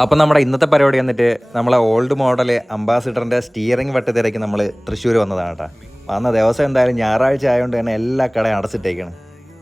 അപ്പം നമ്മുടെ ഇന്നത്തെ പരിപാടി വന്നിട്ട് നമ്മളെ ഓൾഡ് മോഡൽ അംബാസിഡറിന്റെ സ്റ്റിയറിംഗ് വെട്ടത്തിലേക്ക് നമ്മൾ തൃശ്ശൂർ വന്നതാണ് കേട്ടോ വന്ന ദിവസം എന്തായാലും ഞായറാഴ്ച ആയതുകൊണ്ട് തന്നെ എല്ലാ കടയും അടച്ചിട്ടേക്കാണ്.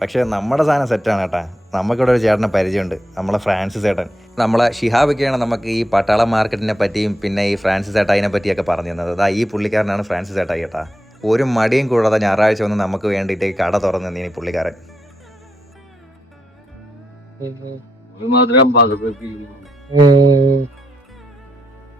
പക്ഷേ നമ്മുടെ സാധനം സെറ്റാണ് കേട്ടാ നമുക്കിവിടെ ഒരു ചേട്ടനെ പരിചയമുണ്ട്. നമ്മളെ ഫ്രാൻസിസ് ചേട്ടൻ. നമ്മളെ ഷിഹാബൊക്കെയാണ് നമുക്ക് ഈ പട്ടാള മാർക്കറ്റിനെ പറ്റിയും പിന്നെ ഈ ഫ്രാൻസിസ് ചേട്ടായിനെ പറ്റിയൊക്കെ പറഞ്ഞു തന്നത്. അതാ ഈ പുള്ളിക്കാരനാണ് ഫ്രാൻസിസ് ചേട്ടായി കേട്ടാ ഒരു മടിയും കൂടാതെ ഞായറാഴ്ച വന്ന് നമുക്ക് വേണ്ടിയിട്ട് കട തുറന്നു നീ പുള്ളിക്കാരൻ.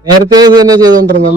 നേരത്തെ ഇത് തന്നെ ചെയ്തോണ്ടിരുന്നു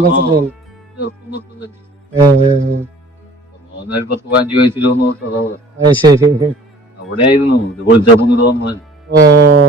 പത്ത് പതിനഞ്ച് വയസ്സിലൊന്നും തൊട്ടത് അത് ശരി. അവിടെ ആയിരുന്നു ഇത് പൊളിച്ചപ്പം ഇങ്ങോട്ട് ഓ.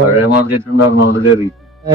പഴയ മാർക്കറ്റ് ഉണ്ടായിരുന്നു അവിടെ കയറി.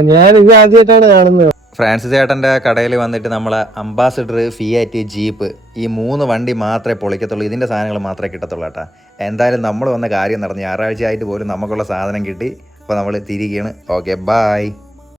ഞാൻ ഇത് ആദ്യമായിട്ടാണ് കാണുന്നത്. ഫ്രാൻസിസ് ചേട്ടന്റെ കടയിൽ വന്നിട്ട് നമ്മൾ അംബാസിഡർ ഫിയാറ്റ് ജീപ്പ് ഈ മൂന്ന് വണ്ടി മാത്രമേ പൊളിക്കത്തുള്ളൂ. ഇതിന്റെ സാധനങ്ങൾ മാത്രമേ കിട്ടത്തുള്ളൂ കേട്ടാ. എന്തായാലും നമ്മൾ വന്ന കാര്യം നടന്നു ഞായറാഴ്ച ആയിട്ട് പോലും നമുക്കുള്ള സാധനം കിട്ടി. അപ്പോൾ നമ്മൾ തിരികെയാണ് ഓക്കെ ബായ്